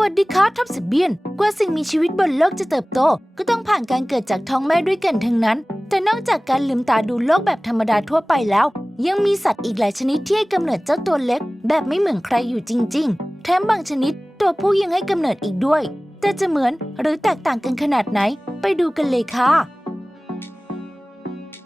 วัสดีครับท็อปสเบียน กว่าสิ่งมีชีวิตบนโลกจะเติบโต ก็ต้องผ่านการเกิดจากท้องแม่ด้วยกันทั้งนั้น แต่นอกจากการลืมตาดูโลกแบบธรรมดาทั่วไปแล้ว ยังมีสัตว์อีกหลายชนิดที่ให้กำเนิดเจ้าตัวเล็ก แบบไม่เหมือนใครอยู่จริง ๆ แถมบางชนิดตัวผู้ยังให้กำเนิดอีกด้วย แต่จะเหมือนหรือแตกต่างกันขนาดไหน ไปดูกันเลยค่ะ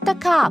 ตะขาบ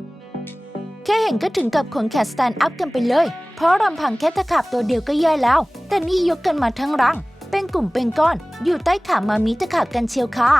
แค่เห็นก็ถึงกับขนแขนสแตนด์อัพกันไปเลย เพราะรำพังแค่ตะขาบตัวเดียวก็แย่แล้ว แต่นี่ยกกันมาทั้งรัง เป็นกลุ่มเป็นก้อน อยู่ใต้ขามามีตะขากันเชียวค่ะ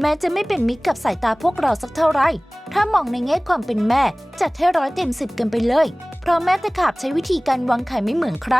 แม้จะไม่เป็นมิตรกับสายตาพวกเราสักเท่าไหร่ ถ้ามองในแง่ความเป็นแม่ จัดให้ร้อยเต็มสิบกันไปเลย เพราะแม่ตะขาบใช้วิธีการวางไข่ไม่เหมือนใคร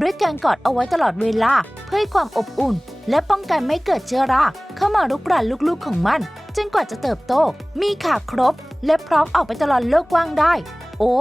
ด้วยการกอดเอาไว้ตลอดเวลา เพื่อให้ความอบอุ่น และป้องกันไม่เกิดเชื้อรา เข้ามารุกรานลูกๆของมัน จนกว่าจะเติบโต มีขาครบ และพร้อมออกไปตลอดโลกกว้างได้ โอ้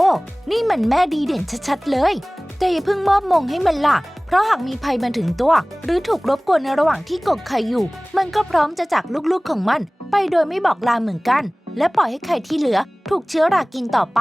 นี่มันแม่ดีเด่นชัดๆเลย แต่อย่าเพิ่งมอบมงให้มันล่ะเพราะหากมีภัยมาถึงตัว หรือถูกรบกวนในระหว่างที่กกไข่อยู่ มันก็พร้อมจะจากลูกๆของมัน ไปโดยไม่บอกลาเหมือนกัน และปล่อยให้ไข่ที่เหลือ ถูกเชื้อรากินต่อไป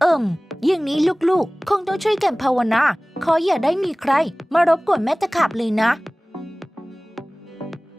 เอิ่มอย่างนี้ลูกๆ คงต้องช่วยกันภาวนา ขออย่าได้มีใคร มารบกวนแม่ตะขาบเลยนะ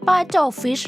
ปลาโจฟิช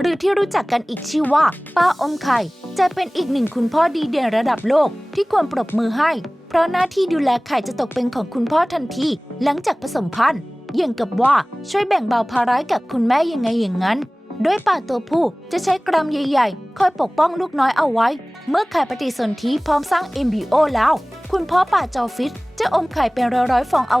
หรือที่รู้จักกันอีกชื่อว่าป้าอมไข่ จะเป็นอีกหนึ่งคุณพ่อดีเด่นระดับโลกที่ควรปรบมือให้ ราะหน้าที่ดูแลไข่จะตกเป็นของคุณพ่อทันที หลังจากผสมพันธุ์อย่างกับว่าช่วยแบ่งเบาภาระกับคุณแม่ยังไงอย่างนั้นโดยป่าตัวผู้จะใช้กรามใหญ่ๆ คอยปกป้องลูกน้อยเอาไว้ เมื่อไข่ปฏิสนธิพร้อมสร้างเอมบริโอแล้ว คุณพ่อป่าจอฟิชจะอมไข่เป็นร้อยๆฟองเอา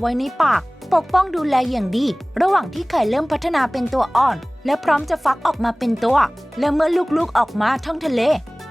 ไว้ในปาก ปกป้องดูแลอย่างดี ระหว่างที่ไข่เริ่มพัฒนาเป็นตัวอ่อน และพร้อมจะฟักออกมาเป็นตัว และเมื่อลูกๆออกมาท่องทะเล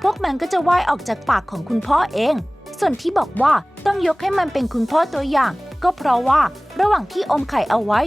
พวกมันก็จะว่ายออกจากปากของคุณพ่อเอง ส่วนที่บอกว่า ต้องยกให้มันเป็นคุณพ่อตัวอย่าง ก็เพราะว่าระหว่างที่อมไข่เอาไว้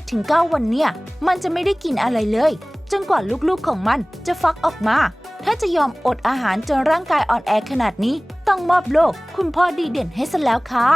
7-9 วันเนี่ย มันจะไม่ได้กินอะไรเลย จนกว่าลูกๆของมันจะฟักออกมา ถ้าจะยอมอดอาหารจนร่างกายอ่อนแอขนาดนี้ ต้องมอบโลก คุณพ่อดีเด่นให้ซะแล้วค่ะ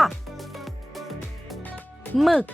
หมึก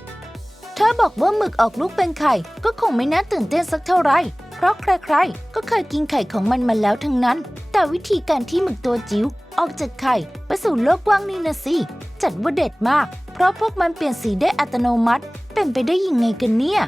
เธอบอกว่าหมึกออกลูกเป็นไข่ก็คงไม่น่าตื่นเต้นสักเท่าไหร่เพราะใครๆ ก็เคยกินไข่ของมันมาแล้วทั้งนั้น แต่วิธีการที่หมึกตัวจิ๋ว ออกจากไข่ไปสู่โลกกว้างนี่นะสิ จัดว่าเด็ดมาก เพราะพวกมันเปลี่ยนสีได้อัตโนมัติ เป็นไปได้ยังไงกันเนี่ย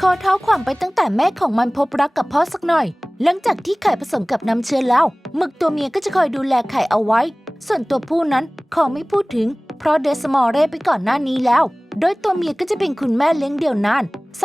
ขอเท้าความไปตั้งแต่แม่ของมันพบรักกับพ่อสักหน่อย หลังจากที่ไข่ผสมกับน้ำเชื้อแล้ว หมึกตัวเมียก็จะคอยดูแลไข่เอาไว้ ส่วนตัวผู้นั้นขอไม่พูดถึง เพราะเดสมอเร่ไปก่อนหน้านี้แล้ว โดยตัวเมียก็จะเป็นคุณแม่เลี้ยงเดี่ยวนาน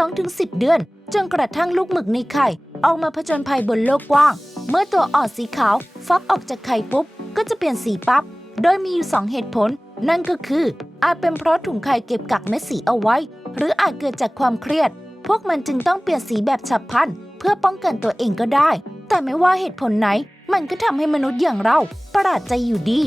2-10 เดือน จนกระทั่งลูกหมึกในไข่ออกมาผจญภัยบนโลกกว้าง เมื่อตัวอ่อนสีขาวฟักออกจากไข่ปุ๊บ ก็จะเปลี่ยนสีปั๊บ โดยมีอยู่สองเหตุผล นั่นก็คือ อาจเป็นเพราะถุงไข่เก็บกักเม็ดสีเอาไว้ หรืออาจเกิดจากความเครียด พวกมันจึงต้องเปลี่ยนสีแบบฉับพลัน เพื่อป้องกันตัวเองก็ได้ แต่ไม่ว่าเหตุผลไหน มันก็ทำให้มนุษย์อย่างเราประหลาดใจอยู่ดี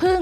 พึ่ง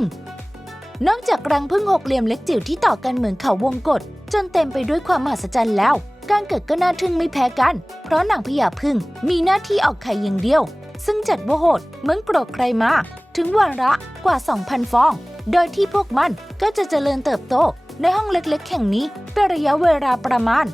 นอกจากรังพึ่งหกเหลี่ยมเล็กจิ๋วที่ต่อกันเหมือนเขาวงกฏจนเต็มไปด้วยความมหัศจรรย์แล้ว การเกิดก็น่าทึ่งไม่แพ้กัน เพราะนางพญาพึ่งมีหน้าที่ออกไข่อย่างเดียว ซึ่งจัดว่าโหดเหมือนโกรธใครมา ถึงวันละกว่า 2,000 ฟอง โดยที่พวกมันก็จะเจริญเติบโต ในห้องเล็กๆแห่งนี้เป็นระยะเวลาประมาณ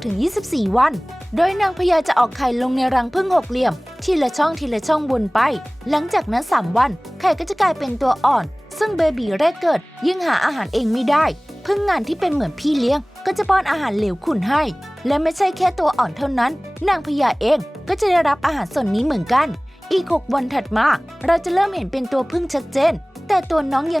16-24 วัน โดยนางพญาจะออกไข่ลงในรังพึ่งหกเหลี่ยม ทีละช่องทีละช่องวนไป หลังจากนั้น 3 วัน ไข่ก็จะกลายเป็นตัวอ่อน ซึ่งเบบีแรกเกิดยังหาอาหารเองไม่ได้ พึ่งงานที่เป็นเหมือนพี่เลี้ยง ก็จะป้อนอาหารเหลวขุ่นให้ และไม่ใช่แค่ตัวอ่อนเท่านั้น นางพญาเองก็จะได้รับอาหารส่วนนี้เหมือนกัน อีก 6 วันถัดมา เราจะเริ่มเห็นเป็นตัวพึ่งชัดเจน แต่ตัวน้องยั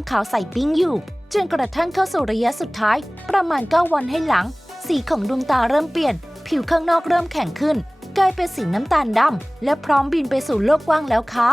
งขาวใสปิ้งอยู่ จนกระทั่งเข้าสู่ระยะสุดท้าย ประมาณ 9 วันให้หลัง สีของดวงตาเริ่มเปลี่ยน ผิวข้างนอกเริ่มแข็งขึ้น กลายเป็นสีน้ำตาลดำและพร้อมบินไปสู่โลกกว้างแล้วค่ะ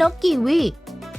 นกกีวี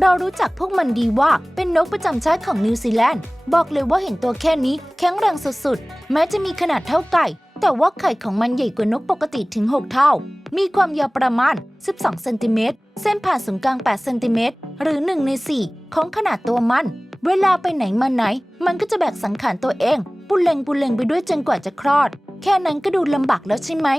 เรารู้จักพวกมันดีว่าเป็นนกประจำชาติของนิวซีแลนด์ บอกเลยว่าเห็นตัวแค่นี้แข็งแรงสุดๆ แม้จะมีขนาดเท่าไก่ แต่ว่าไข่ของมันใหญ่กว่านกปกติถึง 6 เท่า มีความยาวประมาณ 12 เซนติเมตร เส้นผ่านศูนย์กลาง 8 เซนติเมตร หรือ 1 ใน 4 ของขนาดตัวมัน เวลาไปไหนมาไหน มันก็จะแบกสังขารตัวเอง ปุเลงปุเลงไปด้วยจนกว่าจะคลอด แค่นั้นก็ดูลำบากแล้วใช่ไหม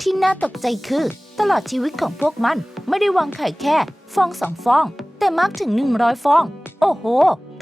ที่น่าตกใจคือ ตลอดชีวิตของพวกมัน ไม่ได้วางไข่แค่ ฟองสองฟอง แต่มากถึง 100 ฟอง โอ้โห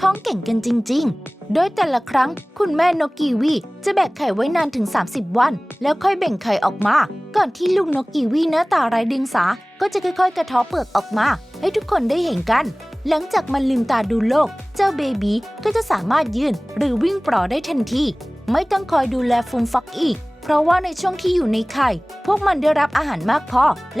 ท้องเก่งกันจริง ๆ โดยแต่ละครั้งคุณแม่นกกีวีจะแบกไข่ไว้นานถึง 30 วัน แล้วค่อยเบ่งไข่ออกมา ก่อนที่ลูกนกกีวีหน้าตาไร้เดียงสา ก็จะค่อยๆ กระทาะเปลือกออกมา ให้ทุกคนได้เห็นกัน หลังจากมันลืมตาดูโลก เจ้าเบบีก็จะสามารถยืนหรือวิ่งปลอได้ทันที ไม่ต้องคอยดูแลฟูมฟักอีกเพราะว่าในช่วงที่อยู่ในไข่ พวกมันได้รับอาหารมากพอ แล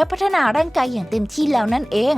ะพัฒนาร่างกายอย่างเต็มที่แล้วนั่นเอง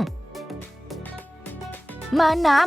มาน้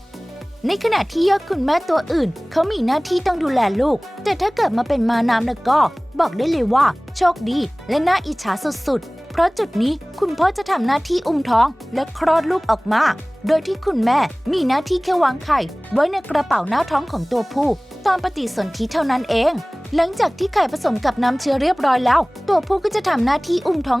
ำในขณะที่ยอดคุณแม่ตัวอื่น เขามีหน้าที่ต้องดูแลลูก แต่ถ้าเกิดมาเป็นมาน้ำแล้วก็ บอกได้เลยว่า โชคดี และน่าอิจฉาสุดๆ เพราะจุดนี้คุณพ่อจะทำหน้าที่อุ้มท้อง และคลอดลูกออกมา โดยที่คุณแม่มีหน้าที่แค่วางไข่ ไว้ในกระเป๋าหน้าท้องของตัวผู้ ตอนปฏิสนธิเท่านั้นเอง หลังจากที่ไข่ผสมกับน้ำเชื้อเรียบร้อยแล้ว ตัวผู้ก็จะทำหน้าที่อุ้มท้อง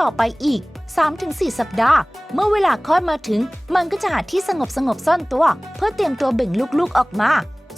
ต่อไปอีก 3-4 สัปดาห์ เมื่อเวลาคลอดมาถึง มันก็จะหาที่สงบสงบซ่อนตัว เพื่อเตรียมตัวเบ่งลูกๆออกมา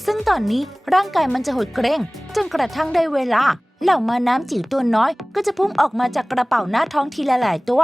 ซึ่งตอนนี้ร่างกายมันจะหดเกรงจนกระทั่งได้เวลา เหล่ามาน้ำจิ๋วตัวน้อย ก็จะพุ่งออกมาจากกระเป๋าหน้าท้องทีละหลายตัว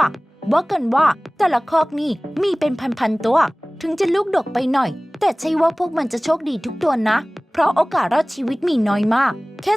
ว่ากันว่าแต่ละคอกนี่มีเป็นพันๆตัว ถึงจะลูกดกไปหน่อย แต่ใช่ว่าพวกมันจะโชคดีทุกตัวนะ เพราะโอกาสรอดชีวิตมีน้อยมาก แค่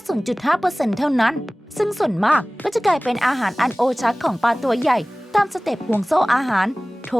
0.5%เท่านั้น ซึ่งส่วนมากก็จะกลายเป็นอาหารอันโอชะของปลาตัวใหญ่ ตามสเต็ปห่วงโซ่อาหาร โถ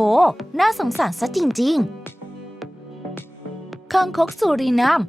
น่าสงสารซะจริงๆคางคกสุรินาม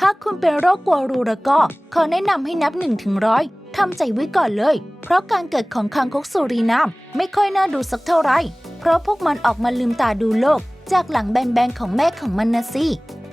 หากคุณเป็นโรคกลัวรูแล้วก็ขอแนะนำให้นับ1ถึงร้อยทำใจไว้ก่อนเลย เพราะการเกิดของคางคกสุรินามไม่ค่อยน่าดูสักเท่าไหรเพราะพวกมันออกมาลืมตาดูโลก จากหลังแบนๆของแม่ของมันนะสิ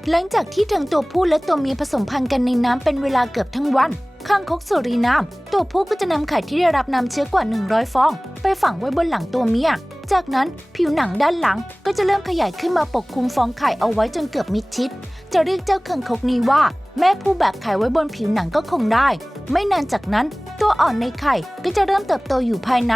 หลังจากที่ทั้งตัวผู้และตัวเมียผสมพันธุ์กันในน้ำเป็นเวลาเกือบทั้งวันข้างคกสุรินาม ตัวผู้ก็จะนำไข่ที่ได้รับน้ำเชื้อกว่า 100 ฟอง ไปฝังไว้บนหลังตัวเมีย จากนั้นผิวหนังด้านหลังก็จะเริ่มขยายขึ้นมาปกคลุมฟองไข่เอาไว้จนเกือบมิดชิด จะเรียกเจ้าคังคกนี้ว่า แม่ผู้แบกไข่ไว้บนผิวหนังก็คงได้ ไม่นานจากนั้น ตัวอ่อนในไข่ก็จะเริ่มเติบโตอยู่ภายใน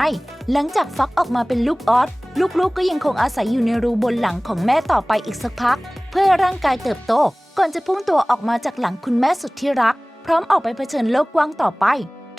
หลังจากฟักออกมาเป็นลูกออสลูกๆกก็ยังคงอาศัยอยู่ในรูบนหลังของแม่ต่อไปอีกสักพัก พื่อให้ร่างกายเติบโต ก่อนจะพุ่งตัวออกมาจากหลังคุณแม่สุดที่รัก พร้อมออกไปเผชิญโลกกว้างต่อไป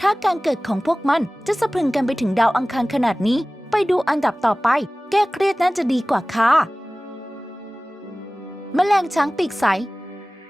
ถ้าการเกิดของพวกมันจะสะพรึงกันไปถึงดาวอังคารขนาดนี้ ไปดูอันดับต่อไป แก้เครียดน่าจะดีกว่าค่ะแมลงช้างปีกใส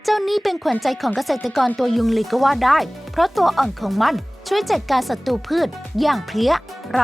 เจ้านี่เป็นขวัญใจของเกษตรกรตัวยุงเลยก็ว่าได้ เพราะตัวอ่อนของมันช่วยจัดการศัตรูพืช อย่างเพลี้ย ไร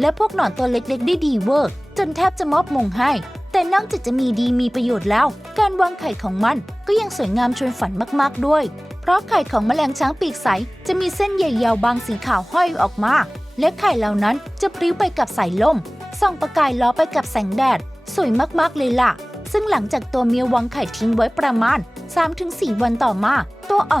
และพวกหนอนตัวเล็กๆได้ดีเวอร์ จนแทบจะมอบมงให้ แต่นอกจากจะมีดีมีประโยชน์แล้ว การวางไข่ของมันก็ยังสวยงามชวนฝันมากๆด้วย เพราะไข่ของแมลงช้างปีกใส จะมีเส้นใยยาวบางสีขาวห้อยออกมา และไข่เหล่านั้นจะปลิวไปกับสายลมส่องประกายล้อไปกับแสงแดด สวยมากๆเลยล่ะ ซึ่งหลังจากตัวเมียวางไข่ทิ้งไว้ประมาณ 3-4 วันต่อมา ตัวอ่อ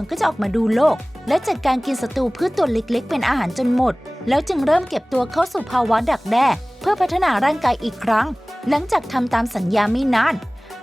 นก็จะออกมาดูโลก และจัดการกินศัตรูพืชตัวเล็กๆ เป็นอาหารจนหมด แล้วจึงเริ่มเก็บตัวเข้าสู่ภาวะดักแด้ เพื่อพัฒนาร่างกายอีกครั้ง หลังจากทำตามสัญญาไม่นาน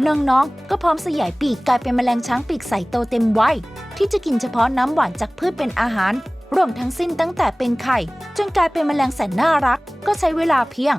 น้องๆ ก็พร้อมสยายปีกกลายเป็นแมลงช้างปีกใสโตเต็มวัยที่จะกินเฉพาะน้ำหวานจากพืชเป็นอาหาร รวมทั้งสิ้นตั้งแต่เป็นไข่ จนกลายเป็นแมลงแสนน่ารัก ก็ใช้เวลาเพียง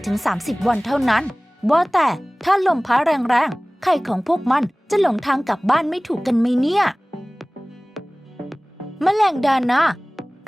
20-30 วันเท่านั้น ว่าแต่ถ้าลมพัดแรงๆ ไข่ของพวกมันจะหลงทางกลับบ้านไม่ถูกกันไหมเนี่ย แมลงดานา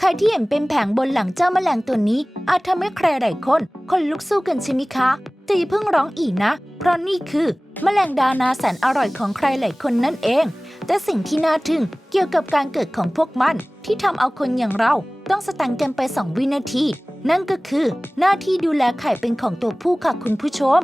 ไข่ที่เห็นเป็นแผงบนหลังเจ้าแมลงตัวนี้ อาจทำให้ใครหลายคนคนลุกสู้กันใช่ไหมคะแต่อย่าเพิ่งร้องอีกนะ เพราะนี่คือ แมลงดานาแสนอร่อยของใครหลายคนนั่นเอง แต่สิ่งที่น่าทึ่งเกี่ยวกับการเกิดของพวกมัน ที่ทำเอาคนอย่างเรา ต้องสตันกันไป 2 วินาที นั่นก็คือ หน้าที่ดูแลไข่เป็นของตัวผู้ค่ะคุณผู้ชม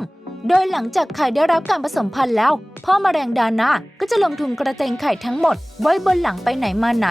โดยหลังจากไข่ได้รับการผสมพันธุ์แล้ว พ่อแมลงดานาก็จะลงทุนกระเตงไข่ทั้งหมด ไว้บนหลังไปไหนมาไหน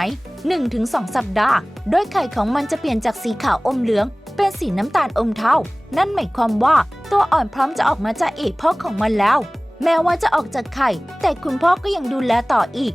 1-2 สัปดาห์ โดยไข่ของมันจะเปลี่ยนจากสีขาวอมเหลือง เป็นสีน้ำตาลอมเทา นั่นหมายความว่าตัวอ่อนพร้อมจะออกมาจากเอกพ่อของมันแล้ว แม้ว่าจะออกจากไข่ แต่คุณพ่อก็ยังดูแลต่ออีก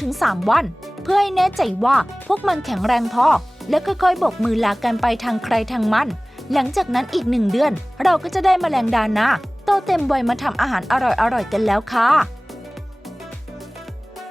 2-3 วัน เพื่อให้แน่ใจว่าพวกมันแข็งแรงพอ และค่อยๆบกมือลากันไปทางใครทางมัน หลังจากนั้นอีกหนึ่งเดือน เราก็จะได้แมลงดานาโตเต็มวัยมาทำอาหารอร่อยๆกันแล้วค่ะ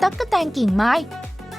ตั๊กแตนกิ่งไม้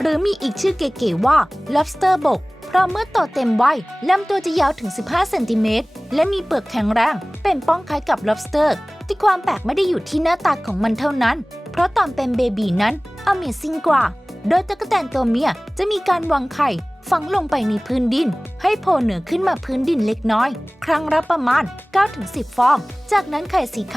หรือมีอีกชื่อเก๋ๆว่า lobster บก เพราะเมื่อโตเต็มวัยลำตัวจะยาวถึง 15 เซนติเมตร และมีเปลือกแข็งแรง เป็นป้องคล้ายกับ lobster ที่ความแปลกไม่ได้อยู่ที่หน้าตาของมันเท่านั้น เพราะตอนเป็นเบบีนั้น Amazing กว่า โดยตั๊กแตนตัวเมียจะมีการวางไข่ฝังลงไปในพื้นดิน ให้โผล่เหนือขึ้นมาพื้นดินเล็กน้อย ครั้งละประมาณ 9-10 ฟอง จากนั้นไข่สีข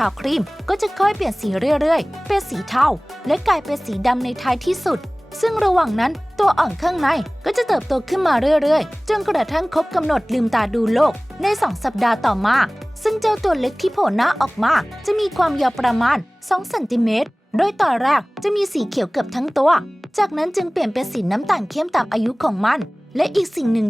าวครีมก็จะค่อยเปลี่ยนสีเรื่อยๆ เป็นสีเทาและกลายเป็นสีดำในท้ายที่สุด ซึ่งระหว่างนั้นตัวอ่อนข้างในก็จะเติบโตขึ้นมาเรื่อยๆ จนกระทั่งครบกำหนดลืมตาดูโลกใน 2 สัปดาห์ต่อมา ซึ่งเจ้าตัวเล็กที่โผล่หน้าออกมา จะมีความยาวประมาณ2เซนติเมตร โดยตอนแรกจะมีสีเขียวเกือบทั้งตัว จากนั้นจึงเปลี่ยนเป็นสีน้ำตาลเข้มตามอายุของมัน และอีกสิ่งหนึ่ง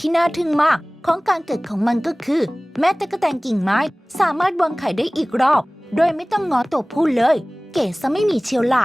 ที่น่าทึ่งมาก ของการเกิดของมันก็คือ แม้แต่กระแตงกิ่งไม้ สามารถวางไข่ได้อีกรอบ โดยไม่ต้องงอตัวผู้เลย เก๋ซะไม่มีเชียวละ